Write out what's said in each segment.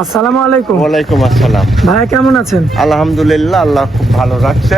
আসসালামু আলাইকুম। ওয়ালাইকুম আসসালাম। ভাইয়া কেমন আছেন? আলহামদুলিল্লাহ আল্লাহ খুব ভালো রাখছে।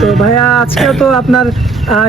তো ভাইয়া আজকে তো আপনার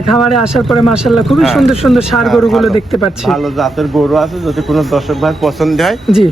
খামারে আসার পরে মাশাআল্লাহ খুবই হ্যাঁ। সুন্দর সুন্দর সার হ্যাঁ, গরুগুলো দেখতে পাচ্ছি। ভালো জাতের গরু আছে যদি কোনো দর্শক ভাই পছন্দ হয়। জি।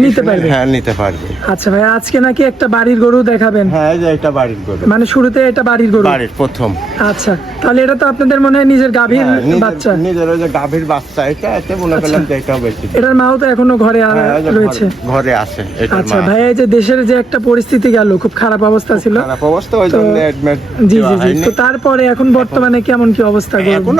নিতে পারবে। হ্যাঁ নিতে পারবে। আচ্ছা ভাইয়া আজকে নাকি একটা বাড়ির গরু দেখাবেন? হ্যাঁ এই যে এটা বাড়ির গরু। মানে শুরুতে এটা বাড়ির গরু? বাড়ির প্রথম। আচ্ছা তাহলে এটা তো আপনাদের মনে হয় নিজের গাভীর হ্যাঁ, বাচ্চা। নিজের ওই যে গাভীর বাচ্চা এটা এতে মনে করলাম যে এটাও বেশি। এটার মাও তো এখনও ঘরে আ- হ্যাঁ, এই যে রয়েছে। ঘরে- ঘরে আছে আচ্ছা মা। এই যে দেশের যে একটা পরিস্থিতি গেল খুব খারাপ অবস্থা ছিল। খারাপ অবস্থা ওই জন্য admit জি জি জি। তো তারপরে এখন বর্তমানে কেমন কি অবস্থা এখন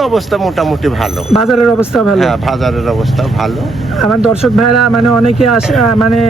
অবস্থা মোটামুটি ভালো। বাজারের অবস্থা ভালো? হ্যাঁ বাজারের অবস্থা ভালো। আমার দর্শক ভাইরা মানে অনেকে আসে মানে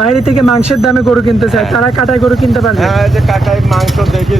বাইরে থেকে মাংসের দামে গরু কিনতে চায় তারা কাটায় গরু কিনতে পারবে? হ্যাঁ যে কাটায় মাংস দেখি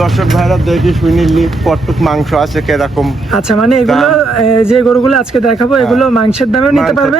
দর্শক ভাইরা দেখি শুনিলি কতটুক মাংস আছে কীরকম। আচ্ছা মানে এগুলো যে গরুগুলো আজকে দেখাবো এগুলো মাংসের দামেও নিতে পারবে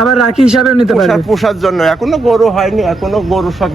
আবার রাখি হিসাবেও নিতে পারবে। পোষার জন্য এখনও গরু হয়নি এখনও গরু সব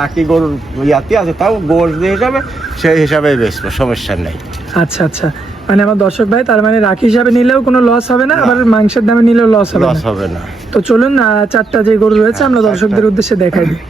রাখি গরুর ইয়াতি আছে তাও গোশ দিয়ে হিসাবে সেই হিসাবে বেচবো সমস্যা নেই। আচ্ছা আচ্ছা। মানে আমার দর্শক ভাই তার মানে রাখি হিসাবে নিলেও কোনো লস হবে না। আবার মাংসের দামে নিলেও লস হবে লস না। হবে না। তো চলুন চারটা যে গরু রয়েছে আমরা দর্শকদের উদ্দেশ্যে দেখাই দিই।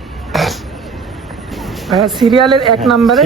সিরিয়ালের এক নাম্বারে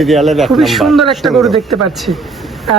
খুবই সুন্দর একটা গরু দেখতে পাচ্ছি।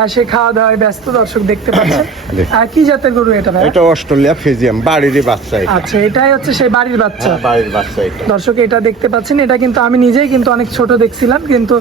সে খাওয়া দাওয়ায় ব্যস্ত দর্শক দেখতে পাচ্ছে। আর কি জাতের গরু এটা ভাই এটা অস্ট্রেলিয়া ফিজিয়াম বাড়িরই বাচ্চা আচ্ছা এটাই হচ্ছে সেই বাড়ির বাচ্চা। হ্যাঁ, বাড়ির বাচ্চা এটা। দর্শক এটা দেখতে পাচ্ছেন এটা কিন্তু আমি নিজেই কিন্তু অনেক ছোট দেখছিলাম কিন্তু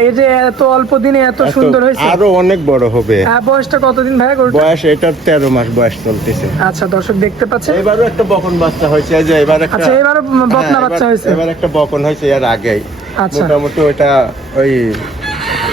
এই যে এত অল্প দিনে এত সুন্দর হয়েছে। আরও অনেক বড় হবে। আহ, বয়সটা কতদিন ভাই গরুটা? বয়স এটার তেরো মাস বয়স চলতেছে। আচ্ছা দর্শক দেখতে পাচ্ছেন এবারও একটা বকন বাচ্চা হয়েছে এই যে এবার একটা আচ্ছা এবারও বকনা হ্যাঁ, বাচ্চা হয়েছে। এবার একটা বকন হয়েছে এর আগেই। আচ্ছা। মোটামুটি ওইটা ওই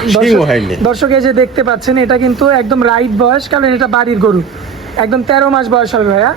দর্শক- এই যে দেখতে পাচ্ছেন এটা কিন্তু একদম রাইট বয়স কারণ এটা বাড়ির গরু। একদম তেরো মাস বয়স হবে ভাইয়া।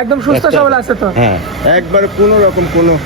একদম সুস্থ সবল আছে তো? হ্যাঁ। একবারে কোনো রকম কোনো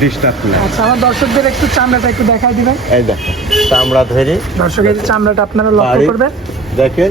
ডিস্টার্ব নেই। আচ্ছা আমার দর্শকদের একটু চামড়াটা একটু দেখাই দিবেন। এই দেখো চামড়া ধরে। দর্শক চামড়াটা আপনারা লক্ষ্য করবেন। দেখেন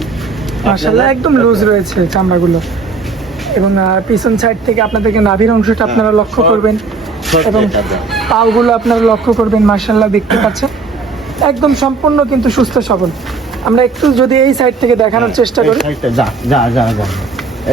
একদম লুজ রয়েছে চামড়াগুলো। এবং পিছন সাইড থেকে আপনাদেরকে নাভির অংশটা আপনারা লক্ষ্য করবেন। এবং আপনারা লক্ষ্য করবেন মার্শাল্লাহ দেখতে পাচ্ছেন। একদম সম্পূর্ণ কিন্তু সুস্থ সবল। আমরা একটু যদি এই সাইড থেকে দেখানোর চেষ্টা করি।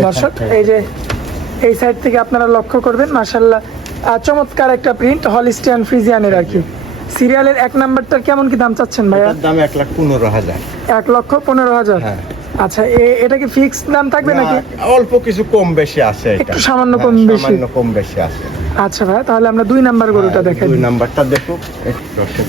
দর্শক এই যে এই সাইড থেকে আপনারা লক্ষ্য করবেন মার্শাল্লাহ চমৎকার একটা প্রিন্ট হলিস্টিয়ান ফ্রিজিয়ানের আর কি। সিরিয়ালের এক নাম্বারটার কেমন কি দাম চাচ্ছেন ভাইয়া? দাম এক লাখ পনেরো হাজার। এক লক্ষ পনেরো হাজার। হ্যাঁ। আচ্ছা এটা কি ফিক্সড দাম থাকবে নাকি? অল্প কিছু কম বেশি আছে এটা। একটু সামান্য হ্যাঁ, কম বেশি। সামান্য কম বেশি আছে। আচ্ছা ভাই তাহলে আমরা দুই নাম্বার গরুটা দেখাই হ্যাঁ, দুই নাম্বারটা দেখো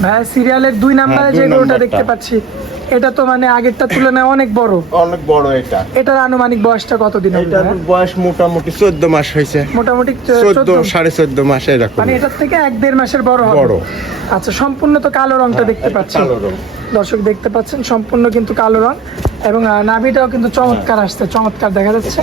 ভাই সিরিয়ালের দুই নাম্বারে হ্যাঁ, যে গরুটা দেখতে পাচ্ছি। এটা তো মানে আগেরটার তুলনায় অনেক বড়। অনেক বড় এটা। এটার আনুমানিক বয়সটা কতদিন এটার বয়স মোটামুটি চোদ্দ মাস হয়েছে। মোটামুটি চোদ্দ সাড়ে চোদ্দ মাস এরকম মানে এটার থেকে এক দেড় মাসের বড় হবে। বড়। আচ্ছা সম্পূর্ণ তো কালো রংটা হ্যাঁ, দেখতে পাচ্ছেন পাচ্ছি। কালো রং। দর্শক দেখতে পাচ্ছেন সম্পূর্ণ কিন্তু কালো রং। এবং নাভিটাও কিন্তু চমৎকার আসছে চমৎকার দেখা যাচ্ছে।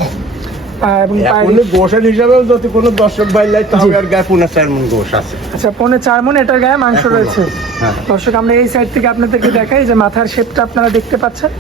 হিসাবেও যদি কোনো দর্শক ভাই লাই তাহলে আর গায়ে পুনা চার মন গোষ আছে। আচ্ছা পৌনে চার মন এটার গায়ে মাংস রয়েছে। হ্যাঁ। দর্শক আমরা এই সাইড থেকে আপনাদেরকে দেখাই যে মাথার শেপটা আপনারা দেখতে পাচ্ছেন।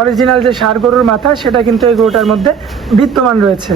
অরিজিনাল যে ষাড় গরুর মাথা সেটা কিন্তু এই গরুটার মধ্যে বিদ্যমান রয়েছে।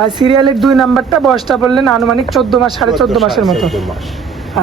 আর সিরিয়ালের দুই নাম্বারটা বয়সটা বললেন আনুমানিক চোদ্দ মাস সাড়ে চোদ্দ মাসের মতো।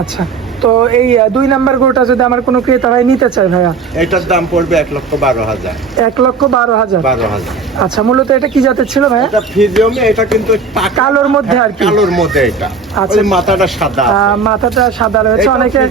আচ্ছা। তো এই দুই নাম্বার গরুটা যদি আমার কোনো ক্রেতা ভাই নিতে চায় ভাইয়া? এটার দাম পড়বে এক লক্ষ বারো হাজার। এক লক্ষ বারো হাজার? বারো হাজার। আচ্ছা মূলত এটা কি জাতের ছিল ভাইয়া? এটা ফিজিওমে এটা কিন্তু কালোর মধ্যে আর কি। কালোর মধ্যে এটা। আচ্ছা। ওই মাথাটা সাদা মাথাটা সাদা রয়েছে। অনেকে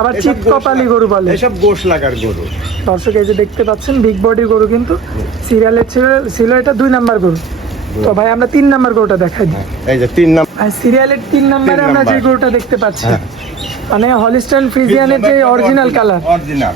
আবার গোশ কপালি গরু বলে। এসব গোশ লাগার গরু। দর্শক এই যে দেখতে পাচ্ছেন বিগ বডি গরু কিন্তু সিরিয়ালের ছিল ছিল এটা দুই নাম্বার গরু। তো ভাই আমরা তিন নাম্বার গরুটা দেখাই দিই। এই যে তিন নাম আর সিরিয়ালের তিন নাম্বারে আমরা যে গরুটা দেখতে পাচ্ছি হ্যাঁ। মানে হলিস্টাইন ফ্রিজিয়ানের যে অরিজিনাল কালার অরিজিনাল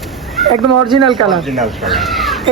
একদম অরিজিনাল কালার অরিজিনাল কালার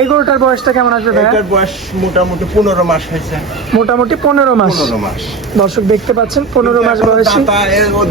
এই গরুটার বয়সটা কেমন আসবে ভাইয়া? এটার বয়স মোটামুটি পনেরো মাস হয়েছে। মোটামুটি পনেরো মাস। পনেরো মাস। দর্শক দেখতে পাচ্ছেন পনেরো মাস এখনও বয়সী।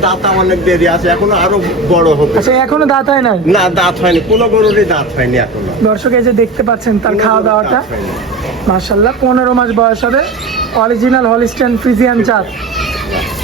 দাতা ওর অনেক দেরি আছে এখনও আরও বড় হবে। আচ্ছা এখনও দাঁত হয় নাই? না দাঁত হয়নি কোনো গরুরই দাঁত হয়নি এখনও। দর্শক এই যে দেখতে পাচ্ছেন তার খাওয়া দাওয়াটা। দাঁত। মার্শাল্লাহ পনেরো মাস বয়স হবে। অরিজিনাল হলিস্টাইন ফ্রিজিয়ান জাত।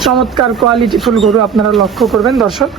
চমৎকার কোয়ালিটি ফুল গরু আপনারা লক্ষ্য করবেন দর্শক।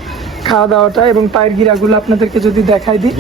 খাওয়া দাওয়াটা এবং পায়ের গিরাগুলো আপনাদেরকে যদি দেখাই দিই।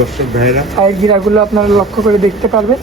দর্শক ভাইরা পায়ের গিরাগুলো আপনারা লক্ষ্য করে দেখতে পারবেন।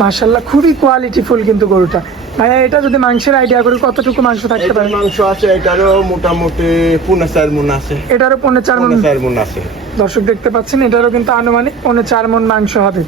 মার্শাল্লাহ খুবই কোয়ালিটি ফুল কিন্তু গরুটা। ভাইয়া এটা যদি মাংসের আইডিয়া করি কতটুকু মাংস থাকতে পারে? মাংস আছে এটারও মোটামুটি পুনে চার মন আছে। এটারও পৌনে চার মন চার মন আছে। দর্শক দেখতে পাচ্ছেন এটারও কিন্তু আনুমানিক পৌনে চার মন মাংস হবে।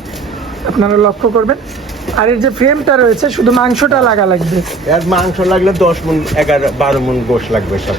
আপনারা লক্ষ্য করবেন। আর এর যে ফ্রেমটা রয়েছে শুধু মাংসটা লাগা লাগবে। এর মাংস লাগলে দশ মন এগারো বারো মন গোশ লাগবে সব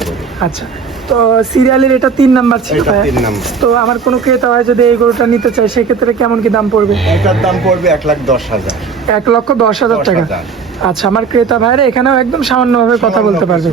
আচ্ছা। তো সিরিয়ালের এটা তিন নাম্বার ছিল। তো আমার কোনো ক্রেতা হয় যদি এই গরুটা নিতে চায় সেক্ষেত্রে কেমন কি দাম পড়বে? এটার দাম পড়বে এক লাখ দশ হাজার। এক লক্ষ দশ হাজার টাকা। আচ্ছা আমার ক্রেতা ভাইরা এখানেও একদম সামান্যভাবে কথা বলতে পারবে।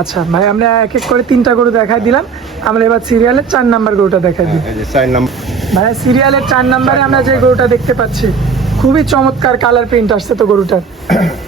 আচ্ছা ভাই আমরা এক এক করে তিনটা গরু দেখাই দিলাম। আমরা এবার সিরিয়ালের চার নাম্বার গরুটা দেখাই দিই। এই চার নাম্বার। ভাইয়া সিরিয়ালের চার নাম্বারে আমরা যে গরুটা দেখতে পাচ্ছি খুবই চমৎকার কালার প্রিন্ট আসছে তো গরুটার।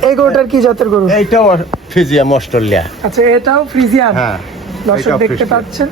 এই গরুটার কি জাতের গরু? এইটাও ফিজিয়াম অস্ট্রেলিয়া। আচ্ছা এটাও ফ্রিজিয়ান হ্যাঁ। দর্শক দেখতে পাচ্ছেন।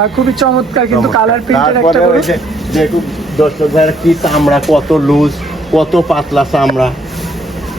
আর খুবই চমৎকার কিন্তু কালার প্রিন্টের একটা গরু। যে দেখুন দর্শক ভাইরা কি চামড়া কত লুজ কত পাতলা চামড়া?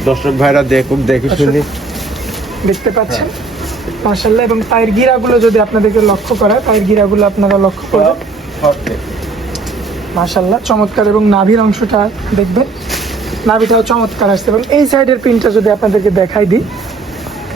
দর্শক ভাইরা দেখুক দেখি। শুনি। দেখতে পাচ্ছেন? মাশাল্লাহ এবং পায়ের গিরাগুলো যদি আপনাদেরকে লক্ষ্য করা পায়ের গিরাগুলো আপনারা লক্ষ্য করবেন মাশাল্লাহ চমৎকার এবং নাভির অংশটা দেখবেন। নাভিটাও চমৎকার আসছে এবং এই সাইডের প্রিন্টটা যদি আপনাদেরকে দেখাই দিই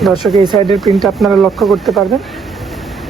দর্শক এই সাইডের প্রিন্টটা আপনারা লক্ষ্য করতে পারবেন।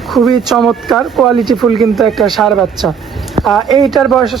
খুবই চমৎকার কোয়ালিটি ফুল কিন্তু একটা সার বাচ্চা। এইটার বয়স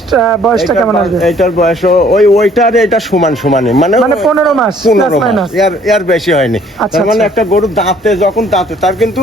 বয়সটা কেমন আসবে এইটার বয়স ওই ওইটার এটা সমান সমানই মানে মানে 15 মাস, পনেরো মাস minus। এর এর বেশি হয়নি। আচ্ছা, তার মানে আচ্ছা। একটা গরু দাঁতে যখন দাঁতে তার কিন্তু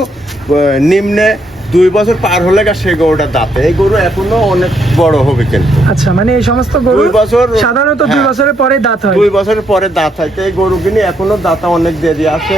নিম্নে দুই বছর পার হলে গা সেই গরুটা দাঁতে। এই গরু এখনও অনেক বড় হবে কিন্তু। আচ্ছা মানে এই সমস্ত গরু দুই বছর- সাধারণত দুই হ্যাঁ। বছরের পরে দাঁত হয়। দুই বছরের পরে দাঁত হয়। তো এই গরু কিনে এখনও দাঁতা অনেক দেরি আছে।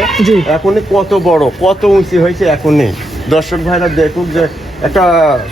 এখনই কত বড় কত উঁচি হয়েছে এখনই। দর্শক ভাইরা দেখুক যে একটা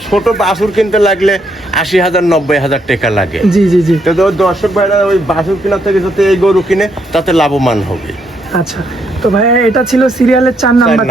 ছোট বাছুর কিনতে লাগলে আশি হাজার নব্বই হাজার টাকা লাগে। জি জি জি। তো দর্শক ভাইরা ওই বাছুর কেনার থেকে যাতে এই গরু কিনে তাতে লাভবান হবে। আচ্ছা তো ভাইয়া এটা ছিল সিরিয়ালের চার নাম্বার।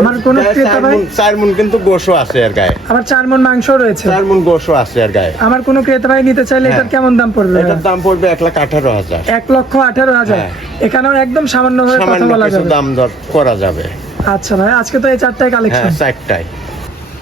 আমার কোনো ক্রেতা ভাই চার মন কিন্তু গোশো আছে এর গায়ে। আমার চার মন মাংস রয়েছে। চার মন গোশো আছে এর গায়ে। আমার কোনো ক্রেতা ভাই নিতে চাইলে এটার হ্যাঁ। কেমন দাম পড়বে এটার দাম পড়বে এক লাখ আঠারো হাজার। এক লক্ষ আঠারো হাজার। হ্যাঁ। এখানেও একদম সামান্য ভাবে কথা বলা যাবে। দাম দর করা যাবে। আচ্ছা ভাই আজকে তো এই চারটাই হ্যাঁ কালেকশন চারটায়।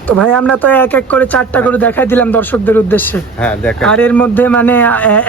তো ভাই আমরা তো এক এক করে চারটা করে দেখাই দিলাম দর্শকদের উদ্দেশ্যে। হ্যাঁ আর এর মধ্যে মানে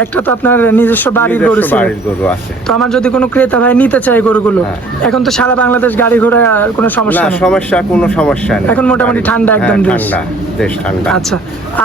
একটা তো আপনার নিজস্ব বাড়ির গরু আছে। তো আমার যদি কোনো ক্রেতা ভাই নিতে চায় গরুগুলো হ্যাঁ। এখন তো সারা বাংলাদেশ গাড়ি ঘোড়া কোনো সমস্যা নেই। সমস্যা কোনো সমস্যা নেই। এখন মোটামুটি ঠান্ডা একদম হ্যাঁ, দেশ। ঠান্ডা দেশ ঠান্ডা। আচ্ছা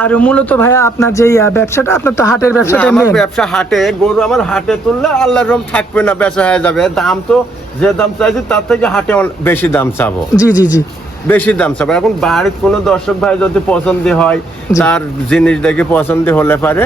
আর মূলত ভাইয়া আপনার যেই ব্যবসাটা আপনার তো হাটের ব্যবসাটা আমার মেন ব্যবসা হাটে গরু আমার হাটে তুললে আল্লাহর রহম থাকবে না বেচা হয়ে যাবে। দাম তো যে দাম চাইছি তার থেকে হাটে বেশি দাম চাবো। জি জি জি। বেশি দাম চাবো। এখন বাড়ির কোনো দর্শক ভাই যদি পছন্দ হয়। তার জিনিস দেখে পছন্দ হলে পারে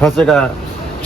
হচ্ছে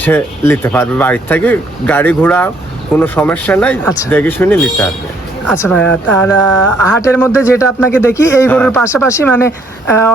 সে নিতে পারবে। বাড়ির থেকে গাড়ি ঘোড়া কোনো সমস্যা নাই আচ্ছা। দেখে শুনে নিতে পারবে। আচ্ছা ভাইয়া আর হাটের মধ্যে যেটা আপনাকে দেখি এই গরুর হ্যাঁ। পাশাপাশি মানে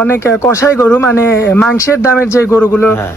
অনেক কষাই গরু মানে মাংসের দামের যে গরুগুলো হ্যাঁ।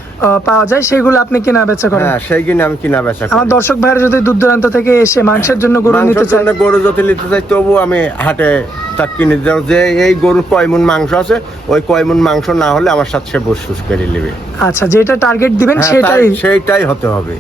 পাওয়া যায় সেগুলো আপনি কেনা বেচা করেন হ্যাঁ সেই কিনে আমি কিনা বেচা করি। আমার দর্শক ভাইয়ের যদি দূর দূরান্ত থেকে এসে মাংসের জন্য গরু নিতে মাংসের চায় জন্য গরু যদি নিতে চাই তবু আমি হাটে তার কিনে দেবো যে এই গরুর কয় মন মাংস আছে ওই কয় মন মাংস না হলে আমার সাথে সে বুসফুস করে নেবে আচ্ছা যেটা টার্গেট দিবেন হ্যাঁ, সেটাই সেইটাই হতে হবে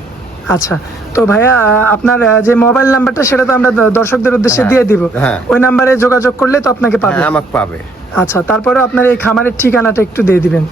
আচ্ছা তো ভাইয়া আপনার যে মোবাইল নাম্বারটা সেটা তো আমরা দর্শকদের উদ্দেশ্যে হ্যাঁ, দিয়ে দিব। হ্যাঁ। ওই নাম্বারে যোগাযোগ করলে তো আপনাকে পাবে। হ্যাঁ আমাকে পাবে। আচ্ছা তারপরে আপনার এই খামারের ঠিকানাটা একটু দিয়ে দিবেন।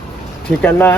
ঠিকানা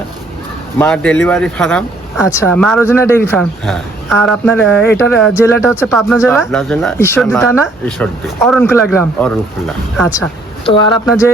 মা ডেলিভারি ফার্ম। আচ্ছা মারোজনা ডেইরি ফার্ম। আর আপনার এটার জেলাটা হচ্ছে পাবনা জেলা? ঈশ্বরদী থানা? ঈশ্বরদী। অরণখোলা গ্রাম। অরণখোলা আচ্ছা তো আর আপনার যে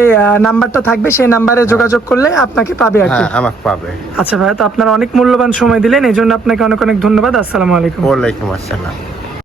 নাম্বারটা থাকবে সেই নাম্বারে যোগাযোগ করলে আপনাকে পাবে আর কি। হ্যাঁ আমাকে পাবে। আচ্ছা ভাই তো আপনার অনেক মূল্যবান সময় দিলেন এই জন্য আপনাকে অনেক অনেক ধন্যবাদ। আসসালামু আলাইকুম। ওয়ালাইকুম আসসালাম।